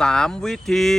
สามวิธี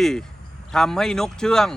ทำให้นกเชื่อง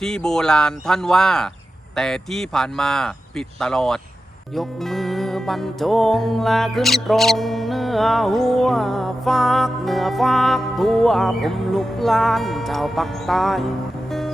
ที่โบราณท่านว่า แต่ที่ผ่านมาผิดตลอด ยกมือบรรจงและขึ้นตรงเนื้อหัวฟากเนื้อฟากทั่วผมลูกหลานชาปักใต้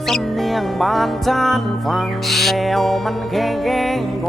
สำเนียงบ้านชานฟังแล้วมันแข็งแข็งโก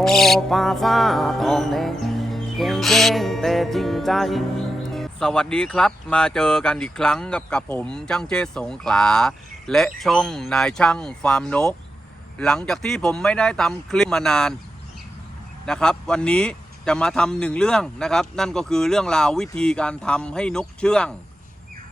ภาษาทองแดงแข็งแข็งแต่จริงใจ สวัสดีครับมาเจอกันอีกครั้งกับกับผมช่างเชษสงขลา และช่องนายช่างฟาร์มนก หลังจากที่ผมไม่ได้ทำคลิปมานานนะครับ วันนี้จะมาทำหนึ่งเรื่องนะครับ นั่นก็คือเรื่องราววิธีการทำให้นกเชื่อง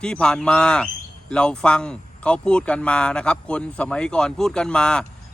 ที่ผ่านมาเราฟังเขาพูดกันมานะครับ คนสมัยก่อนพูดกันมา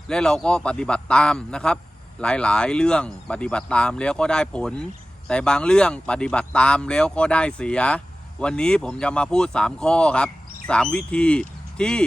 และเราก็ปฏิบัติตามนะครับ หลายๆ เรื่องปฏิบัติตามแล้วก็ได้ผล แต่บางเรื่องปฏิบัติตามแล้วก็ได้เสีย วันนี้ผมจะมาพูด 3 ข้อครับ 3 วิธีที่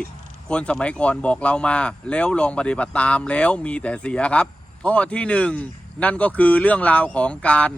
คนสมัยก่อนบอกเรามา แล้วลองปฏิบัติตามแล้วมีแต่เสียครับ ข้อทีหนึ่1นั่นก็คือเรื่องราวของการ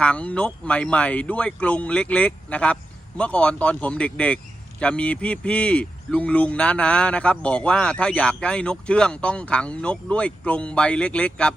ขังนกใหม่ ๆ ด้วยกรงเล็กๆนะครับ เมื่อก่อนตอนผมเด็กๆ จะมีพี่ๆลุงๆน้าๆนะครับ บอกว่าถ้าอยากจะให้นกเชื่องต้องขังนกด้วยกรงใบเล็กๆครับ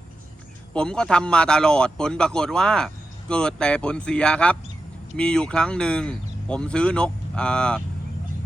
ผมก็ทำมาตลอดผลปรากฏว่า เกิดแต่ผลเสียครับ มีอยู่ครั้งหนึ่ง ผมซื้อนกอ่า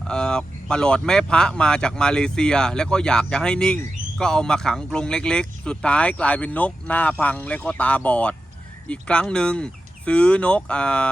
เอ่อปลอดแม่พระมาจากมาเลเซีย แล้วก็อยากจะให้นิ่ง ก็เอามาขังกรงเล็กๆ สุดท้ายกลายเป็นนกหน้าพังและก็ตาบอด อีกครั้งหนึ่งซื้อนกอ่า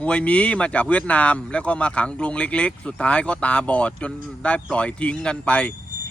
หวยมีมาจากเวียดนาม แล้วก็มาขังกรงเล็ก ๆ สุดท้ายก็ตาบอดจนได้ปล่อยทิ้งกันไป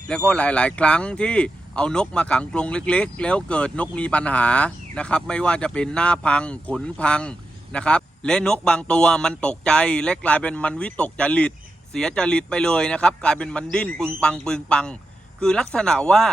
แล้วก็หลายๆ ครั้งที่ เอานกมาขังกรงเล็กๆ แล้วเกิดนกมีปัญหานะครับ ไม่ว่าจะเป็นหน้าพังขนพังนะครับ และนกบางตัวมันตกใจและกลายเป็นมันวิตกจริต เสียจริตไปเลยนะครับ กลายเป็นมันดิ้นปึงปังปึงปัง คือลักษณะว่า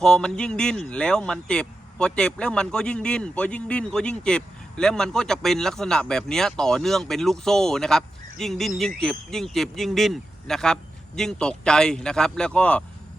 พอมันยิ่งดิ้นแล้วมันเจ็บ พอเจ็บแล้วมันก็ยิ่งดิ้น พอยิ่งดิ้นก็ยิ่งเจ็บ แล้วมันก็จะเป็นลักษณะแบบนี้ต่อเนื่องเป็นลูกโซ่นะครับ ยิ่งดิ้นยิ่งเจ็บ ยิ่งเจ็บยิ่งดิ้นนะครับ ยิ่งตกใจนะครับ แล้วก็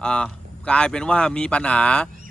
อ่า กลายเป็นว่ามีปัญหา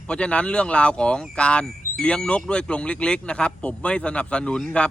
เพราะฉะนั้นเรื่องราวของการเลี้ยงนกด้วยกรงเล็กๆนะครับ ผมไม่สนับสนุนครับ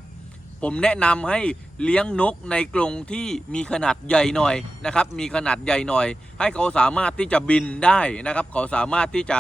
ผมแนะนำให้เลี้ยงนกในกรงที่มีขนาดใหญ่หน่อยนะครับ มีขนาดใหญ่หน่อย ให้เขาสามารถที่จะบินได้นะครับ เขาสามารถที่จะ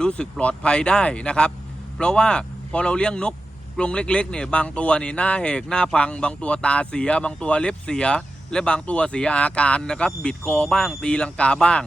รู้สึกปลอดภัยได้นะครับ เพราะว่าพอเราเลี้ยงนกกรงเล็กๆเนี่ยบางตัวนี่หน้าเหกหน้าพัง บางตัวตาเสีย บางตัวเล็บเสีย และบางตัวเสียอาการนะครับ บิดคอบ้างตีลังกาบ้าง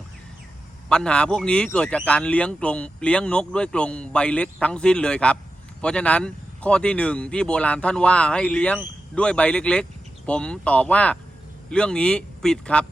ปัญหาพวกนี้เกิดจากการเลี้ยงกรงเลี้ยงนกด้วยกรงใบเล็กทั้งสิ้นเลยครับ เพราะฉะนั้นข้อที่หนึ่งที่โบราณท่านว่าให้เลี้ยงด้วยใบเล็กๆ ผมตอบว่าเรื่องนี้ผิดครับ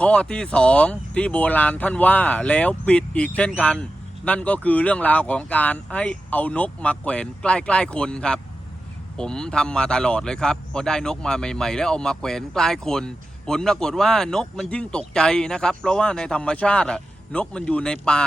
ข้อที่สองที่โบราณท่านว่าแล้วผิดอีกเช่นกัน นั่นก็คือเรื่องราวของการให้เอานกมาแขวนใกล้ๆคนครับ ผมทำมาตลอดเลยครับพอได้นกมาใหม่ ๆ แล้วเอามาแขวนใกล้คน ผลปรากฏว่านกมันยิ่งตกใจนะครับ เพราะว่าในธรรมชาติอะนกมันอยู่ในป่า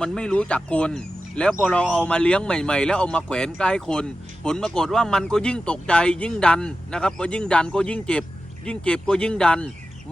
มันไม่รู้จักคน แล้วพอเราเอามาเลี้ยงใหม่ๆ แล้วเอามาแขวนใกล้คน ผลปรากฏว่ามันก็ยิ่งตกใจยิ่งดันนะครับพอยิ่งดันก็ยิ่งเจ็บ ยิ่งเจ็บก็ยิ่งดัน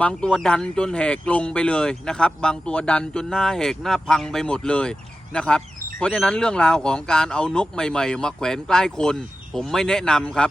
บางตัวดันจนแหกลงไปเลยนะครับ บางตัวดันจนหน้าแหกหน้าพังไปหมดเลยนะครับ เพราะฉะนั้นเรื่องราวของการเอานกใหม่ ๆ มาแขวนใกล้คน ผมไม่แนะนำครับ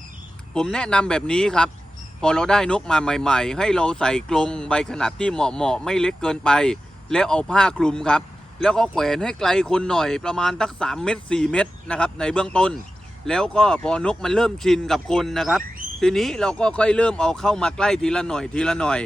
ผมแนะนำแบบนี้ครับ พอเราได้นกมาใหม่ ๆ ให้เราใส่กรงใบขนาดที่เหมาะๆไม่เล็กเกินไป แล้วเอาผ้าคลุมครับ แล้วก็แขวนให้ไกลคนหน่อยประมาณทัก3เมตร4เมตรนะครับในเบื้องต้น แล้วก็พอนกมันเริ่มชินกับคนนะครับ ทีนี้เราก็ค่อยเริ่มเอาเข้ามาใกล้ทีละหน่อยทีละหน่อย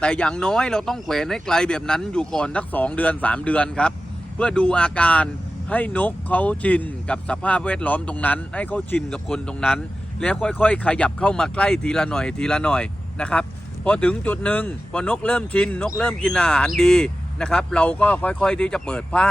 แต่อย่างน้อยเราต้องแขวนให้ไกลแบบนั้นอยู่ก่อนสักสองเดือน 3 เดือนครับ เพื่อดูอาการให้นกเขาชินกับสภาพแวดล้อมตรงนั้น ให้เขาชินกับคนตรงนั้น แล้วค่อยๆ ขยับเข้ามาใกล้ทีละหน่อยทีละหน่อยนะครับ พอถึงจุดหนึ่งพอนกเริ่มชินนกเริ่มกินอาหารดีนะครับ เราก็ค่อยๆที่จะเปิดผ้า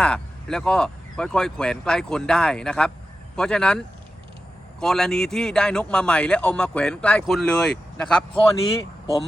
แล้วก็ค่อยๆ แขวนใกล้คนได้นะครับ เพราะฉะนั้นกรณีที่ได้นกมาใหม่ และเอามาแขวนใกล้คนเลยนะครับ ข้อนี้ผม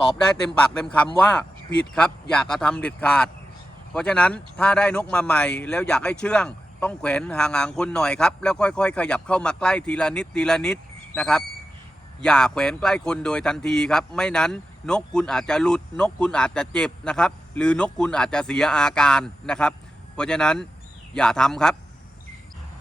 ตอบได้เต็มปากเต็มคำว่าผิดครับอยากกระทำเด็ดขาด เพราะฉะนั้นถ้าได้นกมาใหม่ แล้วอยากให้เชื่อง ต้องแขวนห่างๆคนหน่อยครับ แล้วค่อย ๆ ขยับเข้ามาใกล้ทีละนิดทีละนิด นะครับ อย่าแขวนใกล้คนโดยทันทีครับ ไม่นั้นนกคุณอาจจะหลุด นกคุณอาจจะเจ็บนะครับ หรือนกคุณอาจจะเสียอาการนะครับ เพราะฉะนั้นอย่าทำครับ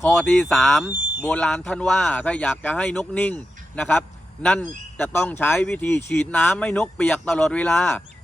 ข้อที่ 3 โบราณท่านว่าถ้าอยากจะให้นกนิ่งนะครับ นั่นจะต้องใช้วิธีฉีดน้ำให้นกเปียกตลอดเวลา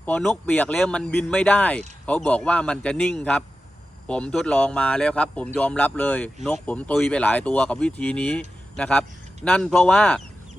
พอนกเปียกแล้วมันบินไม่ได้ เขาบอกว่ามันจะนิ่งครับ ผมทดลองมาแล้วครับ ผมยอมรับเลย นกผมตุยไปหลายตัวกับวิธีนี้นะครับ นั่นเพราะว่า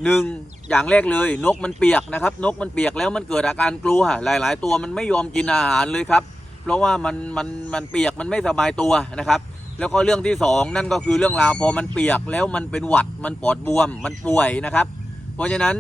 หนึ่งอย่างแรกเลยนกมันเปียกนะครับ นกมันเปียกแล้วมันเกิดอาการกลัว หลาย ๆ ตัวมันไม่ยอมกินอาหารเลยครับ เพราะว่ามันมันมันเปียกมันไม่สบายตัวนะครับ แล้วก็เรื่องที่สองนั่นก็คือเรื่องราวพอมันเปียกแล้วมันเป็นหวัดมันปอดบวมมันป่วยนะครับ เพราะฉะนั้น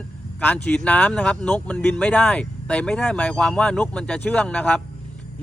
การฉีดน้ำนะครับ นกมันบินไม่ได้ แต่ไม่ได้หมายความว่านกมันจะเชื่องนะครับ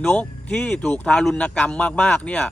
นกที่ถูกทารุณกรรมมากๆเนี่ย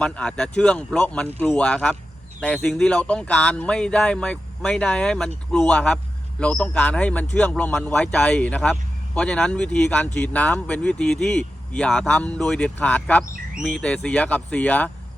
มันอาจจะเชื่องเพราะมันกลัวครับ แต่สิ่งที่เราต้องการไม่ได้ไม่ไม่ได้ให้มันกลัวครับ เราต้องการให้มันเชื่องเพราะมันไว้ใจนะครับ เพราะฉะนั้นวิธีการฉีดน้ำเป็นวิธีที่อย่าทำโดยเด็ดขาดครับ มีแต่เสียกับเสีย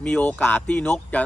มีโอกาสที่นกจะ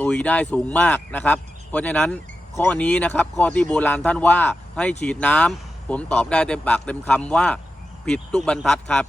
ตุยได้สูงมากนะครับ เพราะฉะนั้นข้อนี้นะครับข้อที่โบราณท่านว่าให้ฉีดน้ำผมตอบได้เต็มปากเต็มคำว่าผิดทุกบรรทัดครับ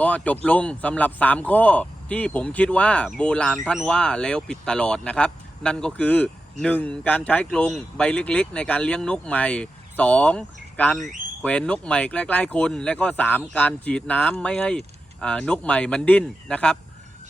ก็จบลงสำหรับ 3 ข้อที่ผมคิดว่าโบราณท่านว่าแล้วผิดตลอดนะครับ นั่นก็คือ 1. การใช้กรงใบเล็กๆ ในการเลี้ยงนกใหม่ 2. การแขวนนกใหม่ใกล้ๆคนและก็ 3. การฉีดน้ำไม่ให้นกใหม่มันดิ้นนะครับ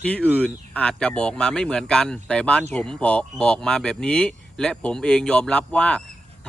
ที่อื่นอาจจะบอกมาไม่เหมือนกัน แต่บ้านผมพอบอกมาแบบนี้ และผมเองยอมรับว่า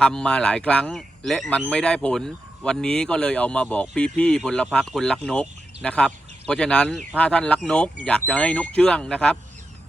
ทำมาหลายครั้ง และมันไม่ได้ผล วันนี้ก็เลยเอามาบอกพี่ๆพลพรรคคนรักนก นะครับ เพราะฉะนั้นถ้าท่านรักนกอยากจะให้นกเชื่องนะครับ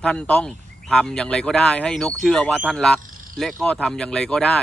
ท่านต้องทำอย่างไรก็ได้ ให้นกเชื่อว่าท่านรัก และก็ทำอย่างไรก็ได้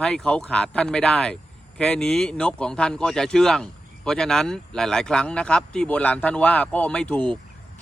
ให้เขาขาดท่านไม่ได้ แค่นี้นกของท่านก็จะเชื่อง เพราะฉะนั้นหลาย ๆ ครั้งนะครับ ที่โบราณท่านว่าก็ไม่ถูก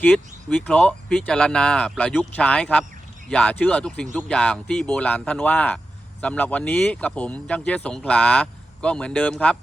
คิด วิเคราะห์ พิจารณา ประยุกต์ใช้ครับ อย่าเชื่อทุกสิ่งทุกอย่างที่โบราณท่านว่าสำหรับวันนี้กับผมจังเจสงขลาก็เหมือนเดิมครับ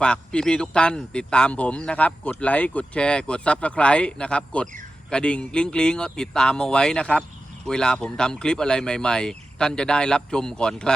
ฝากพี่ๆทุกท่านติดตามผมนะครับ กดไลค์กดแชร์กดซับสไคร b e นะครับ กดกระดิ่งกลิ้งกลิ้งก็ติดตามมาไว้นะครับ เวลาผมทำคลิปอะไรใหม่ ๆ ท่านจะได้รับชมก่อนใคร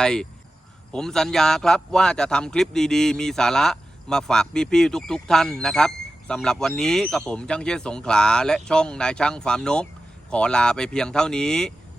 ผมสัญญาครับว่าจะทำคลิปดีๆ มีสาระมาฝากพี่ๆทุก ๆ ท่านนะครับสำหรับวันนี้กับผมช่างเชษสงขลาและช่องนายช่างฟาร์มนก ขอลาไปเพียงเท่านี้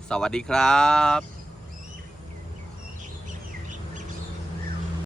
สวัสดีครับ